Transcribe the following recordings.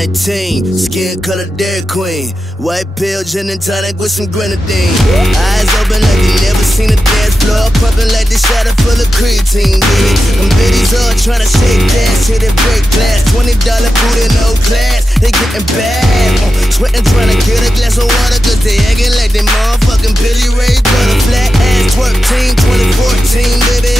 19, skin color Dairy Queen. White pill, gin and tonic with some grenadine. Eyes open like you never seen a dance floor. Pumping like the shadow full of creatine, baby. Them biddies all trying to shake ass, hit it break glass. $20 booty, no class. They getting bad. Uh, sweating trying to get a glass of water, cause they acting like they motherfucking Billy Ray. Got a flat ass twerk team 2014, baby.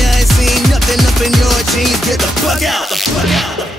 I ain't seen nothing up in your jeans. Get the fuck out. The fuck